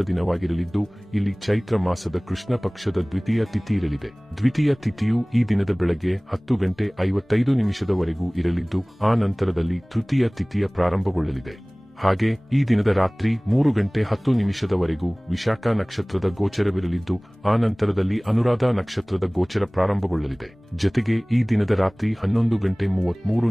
ದಿನವಾಗಿರಲಿದ್ದು, ಇಲ್ಲಿ ಚೈತ್ರ ಮಾಸದ ಕೃಷ್ಣ ಪಕ್ಷದ ದ್ವಿತೀಯ ತಿಥಿ ಇರಲಿದೆ ದ್ವಿತೀಯ ತಿಥಿಯು ಈ ದಿನದ ಬೆಳಗ್ಗೆ ಹತ್ತು ಗಂಟೆ ಐವತ್ತೈದು ನಿಮಿಷದವರೆಗೂ ಇರಲಿದ್ದು, ಆ ನಂತರದಲ್ಲಿ ತೃತೀಯ ತಿಥಿಯ ಪ್ರಾರಂಭಗೊಳ್ಳಲಿದೆ. ಹಾಗೆ, ಈ ದಿನದ ರಾತ್ರಿ ಮೂರು ಗಂಟೆ ಹತ್ತು ನಿಮಿಷದವರೆಗೂ ವಿಶಾಖ ನಕ್ಷತ್ರದ ಗೋಚರವಿರಲಿದ್ದು, ಆ ನಂತರದಲ್ಲಿ ಅನುರಾಧ ನಕ್ಷತ್ರದ ಗೋಚರ ಪ್ರಾರಂಭಗೊಳ್ಳಲಿದೆ. ಜತೆಗೆ, ಈ ದಿನದ ರಾತ್ರಿ ಹನ್ನೊಂದು ಗಂಟೆ ಮೂವತ್ಮೂರು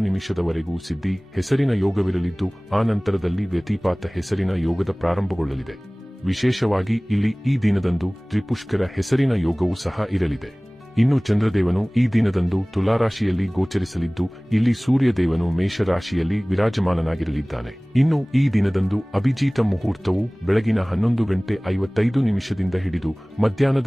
ನಿಮಿಷದವರೆಗೂ ಸಿದ್ಧಿ, ಹೆಸರಿನ ಯೋಗವಿರಲಿದ್ದು, ಆ ನಂತರದಲ್ಲಿ ವ್ಯತಿಪಾತ ಹೆಸರಿನ ಯೋಗದ ಪ್ರಾರಂಭಗೊಳ್ಳಲಿದೆ. ವಿಶೇಷವಾಗಿ ಇಲ್ಲಿ ಈ ದಿನದಂದು ತ್ರಿಪುಷ್ಕರ ಹೆಸರಿನ ಯೋಗವೂ ಸಹ ಇರಲಿದೆ. ಇನ್ನು ಚಂದ್ರದೇವನು ಈ ದಿನದಂದು ತುಲಾರಾಶಿಯಲ್ಲಿ ಗೋಚರಿಸಲಿದ್ದು, ಇಲ್ಲಿ ಸೂರ್ಯದೇವನು ಮೇಷರಾಶಿಯಲ್ಲಿ ವಿರಾಜಮಾನನಾಗಿರಲಿದ್ದಾನೆ. ಇನ್ನು ಈ ದಿನದಂದು ಅಭಿಜೀತ ಮುಹೂರ್ತವು ಬೆಳಗಿನ ಹನ್ನೊಂದು ಗಂಟೆ ಐವತ್ತೈದು ನಿಮಿಷದಿಂದ ಹಿಡಿದು ಮಧ್ಯಾಹ್ನದ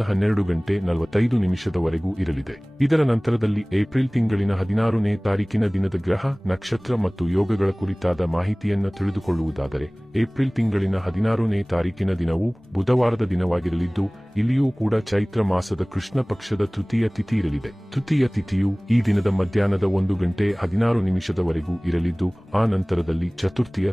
ಹನ್ನೆರಡು ಗಂಟೆ ನಲವತ್ತೈದು ನಿಮಿಷದವರೆಗೂ ಇರಲಿದೆ. ಇದರ ನಂತರದಲ್ಲಿ ಏಪ್ರಿಲ್ ತಿಂಗಳಿನ ಹದಿನಾರನೇ ತಾರೀಕಿನ ದಿನದ ಗ್ರಹ, ನಕ್ಷತ್ರ ಮತ್ತು ಯೋಗಗಳ ಕುರಿತಾದ ಮಾಹಿತಿಯನ್ನು ತಿಳಿದುಕೊಳ್ಳುವುದಾದರೆ, ಏಪ್ರಿಲ್ ತಿಂಗಳಿನ ಹದಿನಾರನೇ ತಾರೀಕಿನ ದಿನವು ಬುಧವಾರದ ದಿನವಾಗಿರಲಿದ್ದು, ಇಲ್ಲಿಯೂ ಕೂಡ ಚೈತ್ರ ಮಾಸದ ಕೃಷ್ಣ ಪಕ್ಷದ ತೃತೀಯ ತಿಥಿ ಇರಲಿದೆ. ತೃತೀಯ ತಿಥಿಯು ಈ ದಿನದ ಮಧ್ಯಾಹ್ನದ ಒಂದು ಗಂಟೆ ಹದಿನಾರು ನಿಮಿಷದವರೆಗೂ ಇರಲಿದ್ದು, ಆ ನಂತರದಲ್ಲಿ ಚತುರ್ಥಿಯ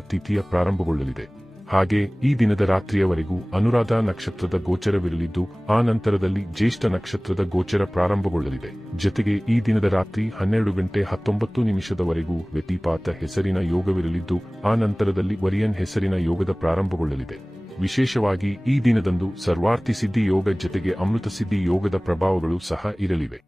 ತಿಥಿಯ ಪ್ರಾರಂಭಗೊಳ್ಳಲಿದೆ. ಹಾಗೆ ಈ ದಿನದ ರಾತ್ರಿಯವರೆಗೂ ಅನುರಾಧ ನಕ್ಷತ್ರದ ಗೋಚರವಿರಲಿದ್ದು, ಆ ನಂತರದಲ್ಲಿ ಜ್ಯೇಷ್ಠ ನಕ್ಷತ್ರದ ಗೋಚರ ಪ್ರಾರಂಭಗೊಳ್ಳಲಿದೆ. ಜೊತೆಗೆ ಈ ದಿನದ ರಾತ್ರಿ ಹನ್ನೆರಡು ಗಂಟೆ ಹತ್ತೊಂಬತ್ತು ನಿಮಿಷದವರೆಗೂ ವ್ಯತಿಪಾತ ಹೆಸರಿನ ಯೋಗವಿರಲಿದ್ದು, ಆ ನಂತರದಲ್ಲಿ ವರಿಯನ್ ಹೆಸರಿನ ಯೋಗದ ಪ್ರಾರಂಭಗೊಳ್ಳಲಿದೆ. ವಿಶೇಷವಾಗಿ ಈ ದಿನದಂದು ಸರ್ವಾರ್ಥಿ ಸಿದ್ಧಿ ಯೋಗ ಜತೆಗೆ ಅಮೃತ ಸಿದ್ಧಿ ಯೋಗದ ಪ್ರಭಾವಗಳು ಸಹ ಇರಲಿವೆ.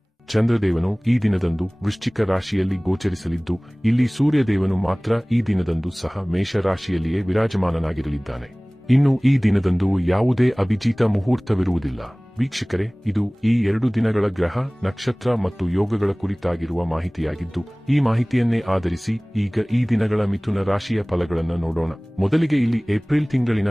ಚಂದ್ರದೇವನು ಈ ದಿನದಂದು ವೃಶ್ಚಿಕ ರಾಶಿಯಲ್ಲಿ ಗೋಚರಿಸಲಿದ್ದು, ಇಲ್ಲಿ ಸೂರ್ಯದೇವನು ಮಾತ್ರ ಈ ದಿನದಂದು ಸಹ ಮೇಷರಾಶಿಯಲ್ಲಿಯೇ ವಿರಾಜಮಾನನಾಗಿರಲಿದ್ದಾನೆ. ಇನ್ನು ಈ ದಿನದಂದು ಯಾವುದೇ ಅಭಿಜೀತ ಮುಹೂರ್ತವಿರುವುದಿಲ್ಲ. ವೀಕ್ಷಕರೇ, ಇದು ಈ ಎರಡು ದಿನಗಳ ಗ್ರಹ, ನಕ್ಷತ್ರ ಮತ್ತು ಯೋಗಗಳ ಕುರಿತಾಗಿರುವ ಮಾಹಿತಿಯಾಗಿದ್ದು, ಈ ಮಾಹಿತಿಯನ್ನೇ ಆಧರಿಸಿ ಈಗ ಈ ದಿನಗಳ ಮಿಥುನ ರಾಶಿಯ ಫಲಗಳನ್ನು ನೋಡೋಣ. ಮೊದಲಿಗೆ ಇಲ್ಲಿ ಏಪ್ರಿಲ್ ತಿಂಗಳಿನ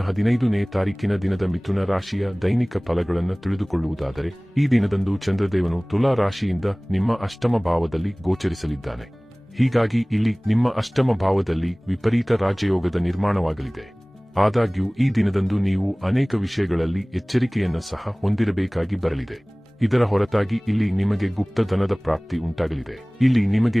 ಹದಿನೈದನೇ ತಾರೀಕಿನ ದಿನದ ಮಿಥುನ ರಾಶಿಯ ದೈನಿಕ ಫಲಗಳನ್ನು ತಿಳಿದುಕೊಳ್ಳುವುದಾದರೆ, ಈ ದಿನದಂದು ಚಂದ್ರದೇವನು ತುಲಾ ರಾಶಿಯಿಂದ ನಿಮ್ಮ ಅಷ್ಟಮ ಭಾವದಲ್ಲಿ ಗೋಚರಿಸಲಿದ್ದಾನೆ. ಹೀಗಾಗಿ ಇಲ್ಲಿ ನಿಮ್ಮ ಅಷ್ಟಮ ಭಾವದಲ್ಲಿ ವಿಪರೀತ ರಾಜಯೋಗದ ನಿರ್ಮಾಣವಾಗಲಿದೆ. ಆದಾಗ್ಯೂ ಈ ದಿನದಂದು ನೀವು ಅನೇಕ ವಿಷಯಗಳಲ್ಲಿ ಎಚ್ಚರಿಕೆಯನ್ನು ಸಹ ಹೊಂದಿರಬೇಕಾಗಿ ಬರಲಿದೆ. ಇದರ ಹೊರತಾಗಿ ಇಲ್ಲಿ ನಿಮಗೆ ಗುಪ್ತ ಧನದ ಪ್ರಾಪ್ತಿ ಉಂಟಾಗಲಿದೆ. ಇಲ್ಲಿ ನಿಮಗೆ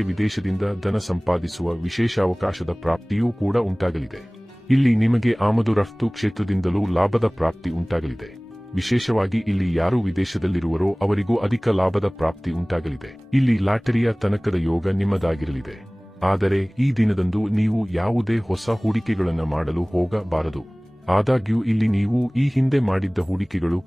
ವಿದೇಶದಿಂದ ಧನ ಸಂಪಾದಿಸುವ ವಿಶೇಷ ಅವಕಾಶದ ಪ್ರಾಪ್ತಿಯೂ ಕೂಡ ಉಂಟಾಗಲಿದೆ. ಇಲ್ಲಿ ನಿಮಗೆ ಆಮದು ರಫ್ತು ಕ್ಷೇತ್ರದಿಂದಲೂ ಲಾಭದ ಪ್ರಾಪ್ತಿ ಉಂಟಾಗಲಿದೆ. ವಿಶೇಷವಾಗಿ ಇಲ್ಲಿ ಯಾರು ವಿದೇಶದಲ್ಲಿರುವರೋ ಅವರಿಗೂ ಅಧಿಕ ಲಾಭದ ಪ್ರಾಪ್ತಿ ಉಂಟಾಗಲಿದೆ. ಇಲ್ಲಿ ಲಾಟರಿಯ ತನಕದ ಯೋಗ ನಿಮ್ಮದಾಗಿರಲಿದೆ. ಆದರೆ ಈ ದಿನದಂದು ನೀವು ಯಾವುದೇ ಹೊಸ ಹೂಡಿಕೆಗಳನ್ನು ಮಾಡಲು ಹೋಗಬಾರದು. ಆದಾಗ್ಯೂ ಇಲ್ಲಿ ನೀವು ಈ ಹಿಂದೆ ಮಾಡಿದ್ದ ಹೂಡಿಕೆಗಳು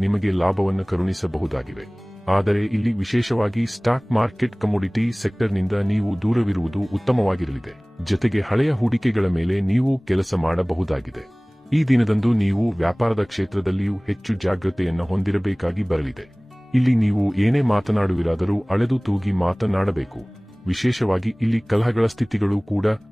ನಿಮಗೆ ಲಾಭವನ್ನು ಕರುಣಿಸಬಹುದಾಗಿವೆ. ಆದರೆ ಇಲ್ಲಿ ವಿಶೇಷವಾಗಿ ಸ್ಟಾಕ್ ಮಾರ್ಕೆಟ್ ಕಮೋಡಿಟಿ ಸೆಕ್ಟರ್ನಿಂದ ನೀವು ದೂರವಿರುವುದು ಉತ್ತಮವಾಗಿರಲಿದೆ. ಜತೆಗೆ ಹಳೆಯ ಹೂಡಿಕೆಗಳ ಮೇಲೆ ನೀವು ಕೆಲಸ ಮಾಡಬಹುದಾಗಿದೆ. ಈ ದಿನದಂದು ನೀವು ವ್ಯಾಪಾರದ ಕ್ಷೇತ್ರದಲ್ಲಿಯೂ ಹೆಚ್ಚು ಜಾಗ್ರತೆಯನ್ನು ಹೊಂದಿರಬೇಕಾಗಿ ಬರಲಿದೆ. ಇಲ್ಲಿ ನೀವು ಏನೇ ಮಾತನಾಡುವಿರಾದರೂ ಅಳೆದು ತೂಗಿ ಮಾತನಾಡಬೇಕು. ವಿಶೇಷವಾಗಿ ಇಲ್ಲಿ ಕಲಹಗಳ ಸ್ಥಿತಿಗಳು ಕೂಡ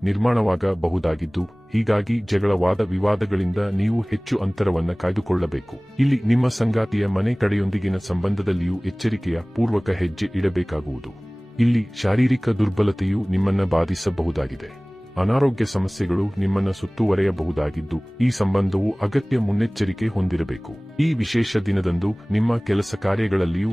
ನಿರ್ಮಾಣವಾಗಬಹುದಾಗಿದ್ದು, ಹೀಗಾಗಿ ಜಗಳವಾದ ವಿವಾದಗಳಿಂದ ನೀವು ಹೆಚ್ಚು ಅಂತರವನ್ನು ಕಾಯ್ದುಕೊಳ್ಳಬೇಕು. ಇಲ್ಲಿ ನಿಮ್ಮ ಸಂಗಾತಿಯ ಮನೆ ಕಡೆಯೊಂದಿಗಿನ ಸಂಬಂಧದಲ್ಲಿಯೂ ಎಚ್ಚರಿಕೆಯ ಪೂರ್ವಕ ಹೆಜ್ಜೆ ಇಡಬೇಕಾಗುವುದು. ಇಲ್ಲಿ ಶಾರೀರಿಕ ದುರ್ಬಲತೆಯು ನಿಮ್ಮನ್ನ ಬಾಧಿಸಬಹುದಾಗಿದೆ. ಅನಾರೋಗ್ಯ ಸಮಸ್ಯೆಗಳು ನಿಮ್ಮನ್ನ ಸುತ್ತುವರೆಯಬಹುದಾಗಿದ್ದು, ಈ ಸಂಬಂಧವು ಅಗತ್ಯ ಮುನ್ನೆಚ್ಚರಿಕೆ ಹೊಂದಿರಬೇಕು. ಈ ವಿಶೇಷ ದಿನದಂದು ನಿಮ್ಮ ಕೆಲಸ ಕಾರ್ಯಗಳಲ್ಲಿಯೂ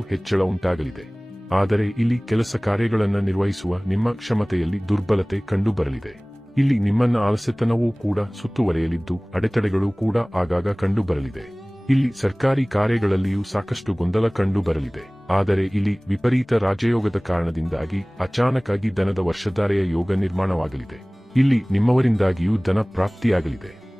ಹೆಚ್ಚಳ ಉಂಟಾಗಲಿದೆ. ಆದರೆ ಇಲ್ಲಿ ಕೆಲಸ ಕಾರ್ಯಗಳನ್ನು ನಿರ್ವಹಿಸುವ ನಿಮ್ಮ ಕ್ಷಮತೆಯಲ್ಲಿ ದುರ್ಬಲತೆ ಕಂಡುಬರಲಿದೆ. ಇಲ್ಲಿ ನಿಮ್ಮನ್ನ ಆಲಸ್ಯತನವೂ ಕೂಡ ಸುತ್ತುವರೆಯಲಿದ್ದು, ಅಡೆತಡೆಗಳು ಕೂಡ ಆಗಾಗ ಕಂಡುಬರಲಿದೆ. ಇಲ್ಲಿ ಸರ್ಕಾರಿ ಕಾರ್ಯಗಳಲ್ಲಿಯೂ ಸಾಕಷ್ಟು ಗೊಂದಲ ಕಂಡುಬರಲಿದೆ. ಆದರೆ ಇಲ್ಲಿ ವಿಪರೀತ ರಾಜಯೋಗದ ಕಾರಣದಿಂದಾಗಿ ಅಚಾನಕ್ಕಾಗಿ ದನದ ವರ್ಷಧಾರೆಯ ಯೋಗ ನಿರ್ಮಾಣವಾಗಲಿದೆ. ಇಲ್ಲಿ ನಿಮ್ಮವರಿಂದಾಗಿಯೂ ದನ ಪ್ರಾಪ್ತಿಯಾಗಲಿದೆ.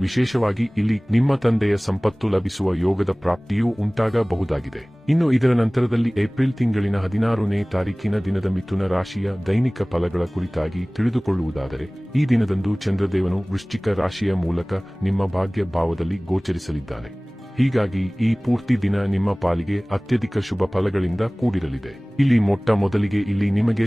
ವಿಶೇಷವಾಗಿ ಇಲ್ಲಿ ನಿಮ್ಮ ತಂದೆಯ ಸಂಪತ್ತು ಲಭಿಸುವ ಯೋಗದ ಪ್ರಾಪ್ತಿಯೂ ಉಂಟಾಗಬಹುದಾಗಿದೆ. ಇನ್ನು ಇದರ ನಂತರದಲ್ಲಿ ಏಪ್ರಿಲ್ ತಿಂಗಳಿನ ಹದಿನಾರನೇ ತಾರೀಕಿನ ದಿನದ ಮಿಥುನ ರಾಶಿಯ ದೈನಿಕ ಫಲಗಳ ಕುರಿತಾಗಿ ತಿಳಿದುಕೊಳ್ಳುವುದಾದರೆ, ಈ ದಿನದಂದು ಚಂದ್ರದೇವನು ವೃಶ್ಚಿಕ ರಾಶಿಯ ಮೂಲಕ ನಿಮ್ಮ ಭಾಗ್ಯ ಭಾವದಲ್ಲಿ ಗೋಚರಿಸಲಿದ್ದಾನೆ. ಹೀಗಾಗಿ ಈ ಪೂರ್ತಿ ದಿನ ನಿಮ್ಮ ಪಾಲಿಗೆ ಅತ್ಯಧಿಕ ಶುಭ ಫಲಗಳಿಂದ ಕೂಡಿರಲಿದೆ. ಇಲ್ಲಿ ಮೊಟ್ಟ ಮೊದಲಿಗೆ ಇಲ್ಲಿ ನಿಮಗೆ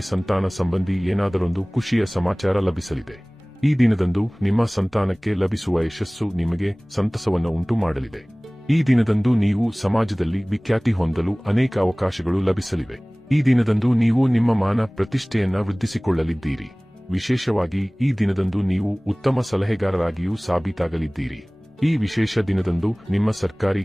ಸಂತಾನ ಸಂಬಂಧಿ ಏನಾದರೊಂದು ಖುಷಿಯ ಸಮಾಚಾರ ಲಭಿಸಲಿದೆ. ಈ ದಿನದಂದು ನಿಮ್ಮ ಸಂತಾನಕ್ಕೆ ಲಭಿಸುವ ಯಶಸ್ಸು ನಿಮಗೆ ಸಂತಸವನ್ನು ಉಂಟು ಮಾಡಲಿದೆ ಈ ದಿನದಂದು ನೀವು ಸಮಾಜದಲ್ಲಿ ವಿಖ್ಯಾತಿ ಹೊಂದಲು ಅನೇಕ ಅವಕಾಶಗಳು ಲಭಿಸಲಿವೆ. ಈ ದಿನದಂದು ನೀವು ನಿಮ್ಮ ಮಾನ ಪ್ರತಿಷ್ಠೆಯನ್ನ ವೃದ್ಧಿಸಿಕೊಳ್ಳಲಿದ್ದೀರಿ. ವಿಶೇಷವಾಗಿ ಈ ದಿನದಂದು ನೀವು ಉತ್ತಮ ಸಲಹೆಗಾರರಾಗಿಯೂ ಸಾಬೀತಾಗಲಿದ್ದೀರಿ. ಈ ವಿಶೇಷ ದಿನದಂದು ನಿಮ್ಮ ಸರ್ಕಾರಿ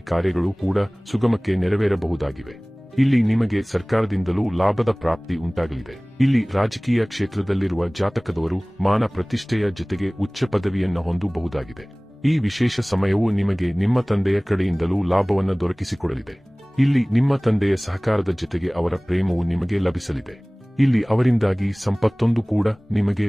ಕಾರ್ಯಗಳು ಕೂಡ ಸುಗಮಕ್ಕೆ ನೆರವೇರಬಹುದಾಗಿವೆ. ಇಲ್ಲಿ ನಿಮಗೆ ಸರ್ಕಾರದಿಂದಲೂ ಲಾಭದ ಪ್ರಾಪ್ತಿ ಉಂಟಾಗಲಿದೆ. ಇಲ್ಲಿ ರಾಜಕೀಯ ಕ್ಷೇತ್ರದಲ್ಲಿರುವ ಜಾತಕದವರು ಮಾನ ಪ್ರತಿಷ್ಠೆಯ ಜೊತೆಗೆ ಉಚ್ಚ ಪದವಿಯನ್ನು ಹೊಂದಬಹುದಾಗಿದೆ. ಈ ವಿಶೇಷ ಸಮಯವು ನಿಮಗೆ ನಿಮ್ಮ ತಂದೆಯ ಕಡೆಯಿಂದಲೂ ಲಾಭವನ್ನು ದೊರಕಿಸಿಕೊಡಲಿದೆ. ಇಲ್ಲಿ ನಿಮ್ಮ ತಂದೆಯ ಸಹಕಾರದ ಜೊತೆಗೆ ಅವರ ಪ್ರೇಮವು ನಿಮಗೆ ಲಭಿಸಲಿದೆ. ಇಲ್ಲಿ ಅವರಿಂದಾಗಿ ಸಂಪತ್ತೊಂದು ಕೂಡ ನಿಮಗೆ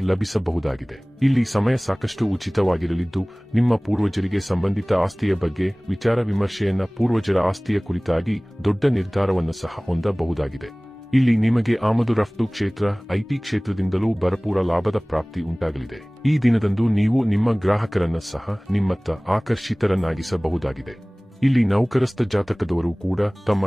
ಲಭಿಸಬಹುದಾಗಿದೆ. ಇಲ್ಲಿ ಸಮಯ ಸಾಕಷ್ಟು ಉಚಿತವಾಗಿರಲಿದ್ದು, ನಿಮ್ಮ ಪೂರ್ವಜರಿಗೆ ಸಂಬಂಧಿತ ಆಸ್ತಿಯ ಬಗ್ಗೆ ವಿಚಾರ ವಿಮರ್ಶೆಯನ್ನ ಪೂರ್ವಜರ ಆಸ್ತಿಯ ಕುರಿತಾಗಿ ದೊಡ್ಡ ನಿರ್ಧಾರವನ್ನು ಸಹ ಹೊಂದಬಹುದಾಗಿದೆ. ಇಲ್ಲಿ ನಿಮಗೆ ಆಮದು ರಫ್ತು ಕ್ಷೇತ್ರ ಐಟಿ ಕ್ಷೇತ್ರದಿಂದಲೂ ಭರಪೂರ ಲಾಭದ ಪ್ರಾಪ್ತಿ ಉಂಟಾಗಲಿದೆ. ಈ ದಿನದಂದು ನೀವು ನಿಮ್ಮ ಗ್ರಾಹಕರನ್ನ ಸಹ ನಿಮ್ಮತ್ತ ಆಕರ್ಷಿತರನ್ನಾಗಿಸಬಹುದಾಗಿದೆ. ಇಲ್ಲಿ ನೌಕರಸ್ಥ ಜಾತಕದವರು ಕೂಡ ತಮ್ಮ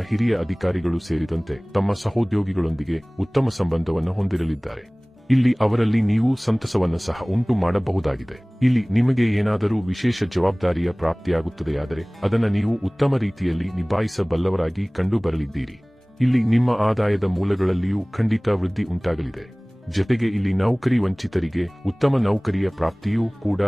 ಹಿರಿಯ ಅಧಿಕಾರಿಗಳು ಸೇರಿದಂತೆ ತಮ್ಮ ಸಹೋದ್ಯೋಗಿಗಳೊಂದಿಗೆ ಉತ್ತಮ ಸಂಬಂಧವನ್ನು ಹೊಂದಿರಲಿದ್ದಾರೆ. ಇಲ್ಲಿ ಅವರಲ್ಲಿ ನೀವು ಸಂತಸವನ್ನು ಸಹ ಉಂಟು ಮಾಡಬಹುದಾಗಿದೆ. ಇಲ್ಲಿ ನಿಮಗೆ ಏನಾದರೂ ವಿಶೇಷ ಜವಾಬ್ದಾರಿಯ ಪ್ರಾಪ್ತಿಯಾಗುತ್ತದೆಯಾದರೆ ಅದನ್ನು ನೀವು ಉತ್ತಮ ರೀತಿಯಲ್ಲಿ ನಿಭಾಯಿಸಬಲ್ಲವರಾಗಿ ಕಂಡುಬರಲಿದ್ದೀರಿ. ಇಲ್ಲಿ ನಿಮ್ಮ ಆದಾಯದ ಮೂಲಗಳಲ್ಲಿಯೂ ಖಂಡಿತ ವೃದ್ಧಿ ಉಂಟಾಗಲಿದೆ. ಜೊತೆಗೆ ಇಲ್ಲಿ ನೌಕರಿ ವಂಚಿತರಿಗೆ ಉತ್ತಮ ನೌಕರಿಯ ಪ್ರಾಪ್ತಿಯೂ ಕೂಡ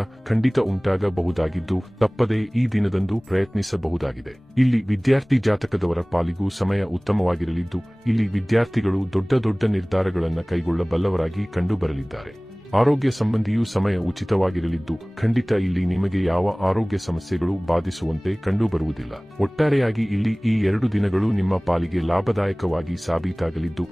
ಖಂಡಿತ ಉಂಟಾಗಬಹುದಾಗಿದ್ದು ತಪ್ಪದೇ ಈ ದಿನದಂದು ಪ್ರಯತ್ನಿಸಬಹುದಾಗಿದೆ. ಇಲ್ಲಿ ವಿದ್ಯಾರ್ಥಿ ಜಾತಕದವರ ಪಾಲಿಗೂ ಸಮಯ ಉತ್ತಮವಾಗಿರಲಿದ್ದು, ಇಲ್ಲಿ ವಿದ್ಯಾರ್ಥಿಗಳು ದೊಡ್ಡ ದೊಡ್ಡ ನಿರ್ಧಾರಗಳನ್ನು ಕೈಗೊಳ್ಳಬಲ್ಲವರಾಗಿ ಕಂಡುಬರಲಿದ್ದಾರೆ. ಆರೋಗ್ಯ ಸಂಬಂಧಿಯೂ ಸಮಯ ಉಚಿತವಾಗಿರಲಿದ್ದು, ಖಂಡಿತ ಇಲ್ಲಿ ನಿಮಗೆ ಯಾವ ಆರೋಗ್ಯ ಸಮಸ್ಯೆಗಳು ಬಾಧಿಸುವಂತೆ ಕಂಡುಬರುವುದಿಲ್ಲ. ಒಟ್ಟಾರೆಯಾಗಿ ಇಲ್ಲಿ ಈ ಎರಡು ದಿನಗಳು ನಿಮ್ಮ ಪಾಲಿಗೆ ಲಾಭದಾಯಕವಾಗಿ ಸಾಬೀತಾಗಲಿದ್ದು,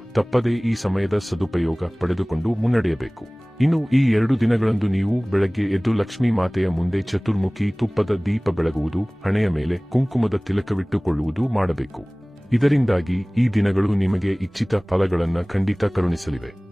ತಪ್ಪದೇ ಈ ಸಮಯದ ಸದುಪಯೋಗ ಪಡೆದುಕೊಂಡು ಮುನ್ನಡೆಯಬೇಕು. ಇನ್ನು ಈ ಎರಡು ದಿನಗಳಂದು ನೀವು ಬೆಳಗ್ಗೆ ಎದ್ದು ಲಕ್ಷ್ಮೀ ಮಾತೆಯ ಮುಂದೆ ಚತುರ್ಮುಖಿ ತುಪ್ಪದ ದೀಪ ಬೆಳಗುವುದು, ಹಣೆಯ ಮೇಲೆ ಕುಂಕುಮದ ತಿಲಕವಿಟ್ಟುಕೊಳ್ಳುವುದು ಮಾಡಬೇಕು. ಇದರಿಂದಾಗಿ ಈ ದಿನಗಳು ನಿಮಗೆ ಇಚ್ಛಿತ ಫಲಗಳನ್ನು ಖಂಡಿತ ಕರುಣಿಸಲಿವೆ.